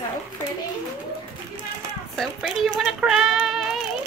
So pretty. So pretty, you wanna cry?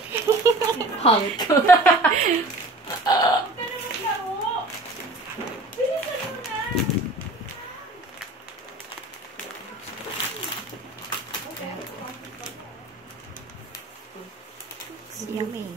It's yummy.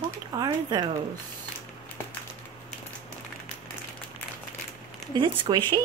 What are those? Is it squishy?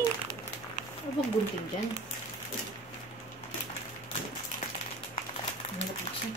Ano bang gunting dyan? 뭐지?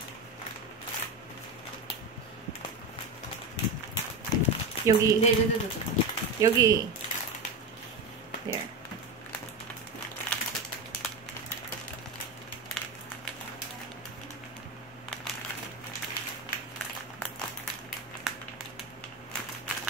여기 네, 네, 네, 네. 네. 여기 there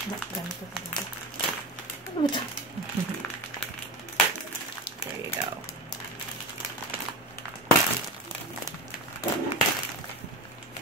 나, 나, 나, 나, 나.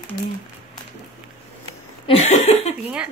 Mm. Sige nga.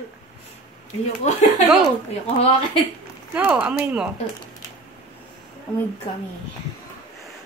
Ayoko. Go! Ayoko hawakin. Go, amoy mo. Oh my gummy.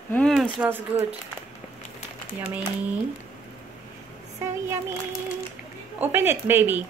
Mmm, smells good. Yummy. So yummy. Open it, baby.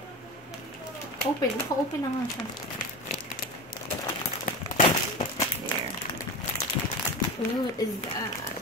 Open. Naka-open na nga siya. There. What is that?